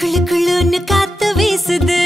குளு குளுன்னு காத்து வீசுது.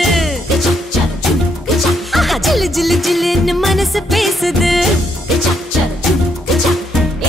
ஆஹா, ஜிலு ஜிலு ஜிலுன்னு மனசு பேசுது.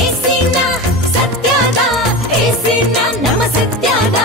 சத்யாதா சத்யானா ஏசினா நம்ம சத்யானா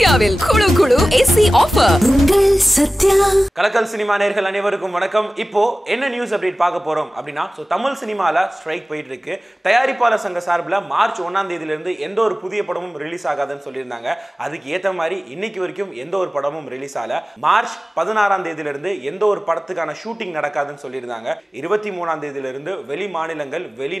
சத்யாவில் குழு குழு ஏசி ஆஃபர் உங்கள் சத்யா. கலக்கல் சினிமா நேர்கள் அனைவருக்கும் வணக்கம். இப்போ என்ன நியூஸ் அப்டேட் பார்க்க போறோம் அப்படின்னா ஸோ தமிழ் சினிமால ஸ்ட்ரைக் போயிட்டு இருக்கு. தயாரிப்பாளர் சங்க சார்பில் மார்ச் ஒன்னாம் தேதியில இருந்து எந்த ஒரு புதிய படமும் ரிலீஸ் ஆகாதுன்னு சொல்லியிருந்தாங்க. அதுக்கு ஏத்த மாதிரி இன்னைக்கு வரைக்கும் எந்த ஒரு படமும் ரிலீஸ் ஆகல. மார்ச் பதினாறாம் தேதியில இருந்து எந்த ஒரு படத்துக்கான ஷூட்டிங் நடக்காதுன்னு சொல்லியிருந்தாங்க. இருபத்தி மூணாம் தேதியில இருந்து வெளி மாநிலங்கள் வெளி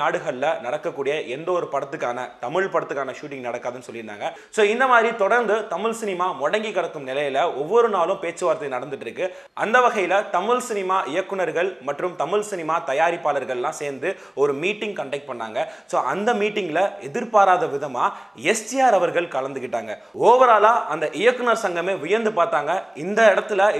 நாடுகள்ல நடக்கக்கூடிய எந்த ஒரு படத்துக்கான தமிழ் படத்துக்கான ஷூட்டிங் நடக்காதுன்னு சொல்லியிருந்தாங்க. ஸோ இந்த மாதிரி தொடர்ந்து தமிழ் சினிமா முடங்கி கிடக்கும் நிலையில ஒவ்வொரு நாளும் பேச்சுவார்த்தை நடந்துட்டு இருக்கு அந்த வகையில தமிழ் சினிமா இயக்குனர்கள் மற்றும் தமிழ் சினிமா தயாரிப்பாளர்கள்லாம் சேர்ந்து ஒரு மீட்டிங் கண்டக்ட் பண்ணாங்க. ஸோ அந்த மீட்டிங்ல எதிர்பாராத விதமா எஸ்டிஆர் அவர்கள் கலந்துக்கிட்டாங்க. ஓவராலா அந்த இயக்குனர் சங்கமே வியந்து பார்த்தாங்க. இந்த இடத்துல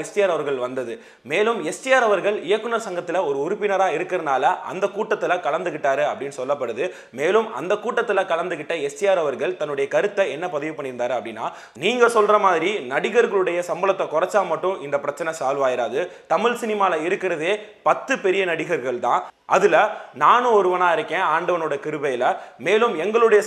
எஸ்டிஆர் அவர்கள் வந்தது. மேலும் எஸ்டிஆர் அவர்கள் இயக்குனர் சங்கத்தில் ஒரு உறுப்பினராக இருக்கிறனால அந்த கூட்டத்தில் கலந்துக்கிட்டாரு அப்படின்னு சொல்லப்படுது. மேலும் அந்த கூட்டத்தில் கலந்துகிட்ட எஸ்டிஆர் அவர்கள் தன்னுடைய கருத்தை என்ன பதிவு பண்ணியிருந்தாரு அப்படின்னா நீங்க சொல்ற மாதிரி நடிகர்களுடைய சம்பளத்தை குறைச்சா மட்டும் இந்த பிரச்சனை சால்வ் ஆயிராது. தமிழ் சினிமாவில் இருக்கிறதே பத்து பெரிய நடிகர்கள் தான். அதில் நானும் ஒருவனாக இருக்கேன் ஆண்டவனோட கிருபையில். மேலும் எங்களுடைய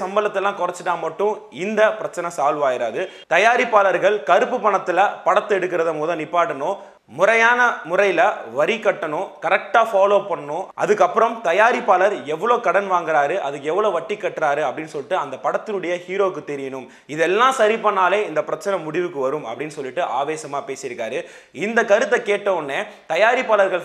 சம்பளத்தெல்லாம் குறைச்சிட்டா மட்டும் இந்த பிரச்சனை சால்வ் ஆயிராது. தயாரிப்பாளர்கள் கருப்பு பணத்தில் படத்தை எடுக்கிறத முத நிப்பாட்டணும். முறையான முறையில் வரி கட்டணும் கரெக்டாக ஃபாலோ பண்ணணும். அதுக்கப்புறம் தயாரிப்பாளர் எவ்வளோ கடன் வாங்குறாரு அதுக்கு எவ்வளோ வட்டி கட்டுறாரு அப்படின்னு சொல்லிட்டு அந்த படத்தினுடைய ஹீரோக்கு தெரியணும். இதெல்லாம் சரி பண்ணாலே இந்த பிரச்சனை முடிவுக்கு வரும் அப்படின்னு சொல்லிட்டு ஆவேசமாக பேசியிருக்காரு. இந்த கருத்தை கேட்ட உடனே தயாரிப்பாளர்கள்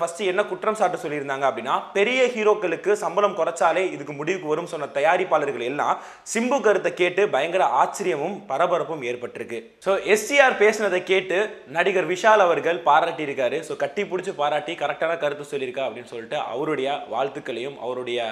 ஃபஸ்ட்டு என்ன குற்றம் சாட்ட சொல்லியிருந்தாங்க அப்படின்னா பெரிய ஹீரோக்களுக்கு சம்பளம் குறைச்சாலே இதுக்கு முடிவுக்கு வரும் சொன்ன தயாரிப்பாளர்கள் எல்லாம் சிம்பு கருத்தை கேட்டு பயங்கர ஆச்சரியமும் பரபரப்பும் ஏற்பட்டிருக்கு. ஸோ எஸ்டிஆர் பேசினதை கேட்டு நடிகர் விஷால் அவர்கள் பாராட்டியிருக்காரு. ஸோ கட்டி பிடிச்சி பாராட்டி கரெக்டான கருத்து சொல்லியிருக்கா அப்படின்னு சொல்லிட்டு அவருடைய வாழ்த்துக்களையும் அவருடைய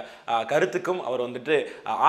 கருத்துக்கும் அவர் வந்துட்டு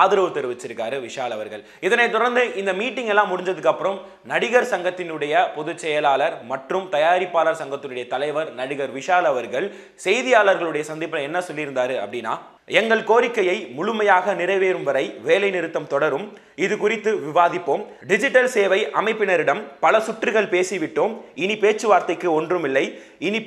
ஆதரவு தெரிவிச்சிருக்காரு விஷால் அவர்கள். இதனைத் தொடர்ந்து இந்த மீட்டிங் எல்லாம் முடிஞ்சதுக்கு அப்புறம் நடிகர் சங்கத்தினுடைய பொதுச் செயலாளர் மற்றும் தயாரிப்பாளர் சங்கத்தினுடைய தலைவர் நடிகர் விஷால் அவர்கள் செய்தியாளர்களுடைய சந்திப்பில் என்ன சொல்லியிருந்தாரு அப்படின்னா எங்கள் கோரிக்கையை முழுமையாக நிறைவேறும் வரை வேலை நிறுத்தம் தொடரும். இது குறித்து விவாதிப்போம். டிஜிட்டல் சேவை அமைப்பினரிடம் பல சுற்றுகள் பேசிவிட்டோம். இனி பேச்சுவார்த்தைக்கு ஒன்றுமில்லை. இனி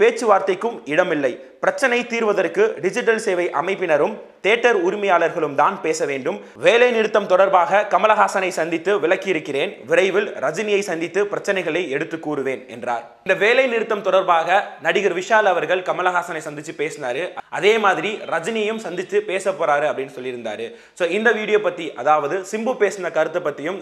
பேச்சுவார்த்தைக்கும் இடமில்லை. பிரச்சனை தீர்வதற்கு டிஜிட்டல் சேவை அமைப்பினரும் தேட்டர் உரிமையாளர்களும் தான் பேச வேண்டும். வேலை நிறுத்தம் தொடர்பாக கமலஹாசனை சந்தித்து விளக்கியிருக்கிறேன். விரைவில் ரஜினியை சந்தித்து பிரச்சனைகளை எடுத்து கூறுவேன் என்றார். இந்த வேலை நிறுத்தம் தொடர்பாக நடிகர் விஷால் அவர்கள் கமலஹாசனை சந்திச்சு பேசினாரு. அதே மாதிரி ரஜினியும் சந்திச்சு பேச போறாரு அப்படின்னு சொல்லியிருந்தாரு. ஸோ இந்த வீடியோ பத்தி அதாவது சிம்பு பேசின கருத்தை பத்தியும்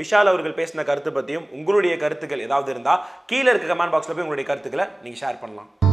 விஷால் அவர்கள் பேசின கருத்து பத்தியும் உங்களுடைய கருத்துக்கள் ஏதாவது இருந்தா கீழே இருக்க கமெண்ட் பாக்ஸ்ல போய் உங்களுடைய கருத்துக்களை நீங்க ஷேர் பண்ணலாம்.